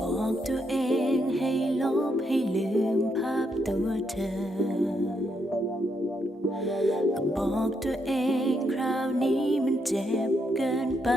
บอกตัวเองให้ลบให้ลืมภาพตัวเธอก็บอกตัวเองคราวนี้มันเจ็บเกินไป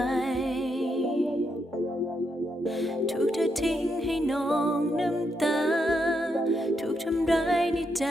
ถูกเธอทิ้งให้นองน้ำตา ถูกทำร้ายในใจ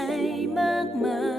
มากมาย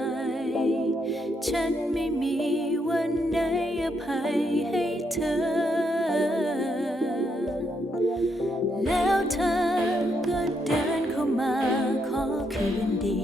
ภัยให้เธอ แล้วเธอก็เดินเข้ามาขอคืนดี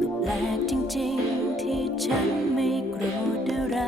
ก็แปลกจริงๆที่ฉันไม่โกรธอะไร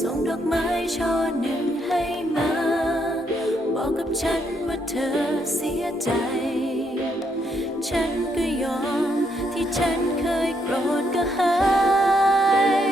ส่งดอกไม้ช่อหนึ่งให้มา บอกกับฉันว่าเธอเสียใจ ฉันก็ยอมที่ฉันเคย หาย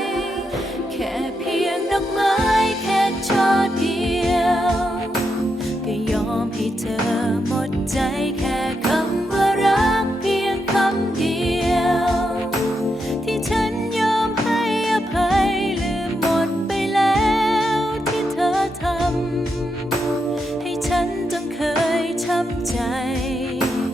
แค่เพียงดอกไม้แค่ช่อเดียว ก็ยอมให้เธอหมดใจ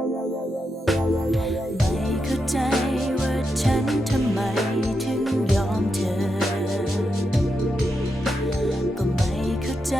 ไม่เข้าใจว่าฉันทำไมถึงยอมเธอ ก็ไม่เข้าใจ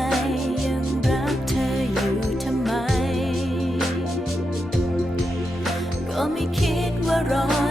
ยังรักเธออยู่ทำไม ก็ไม่คิดว่ารอย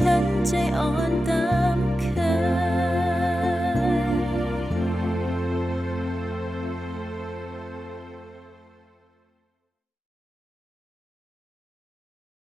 ฉันใจอ่อน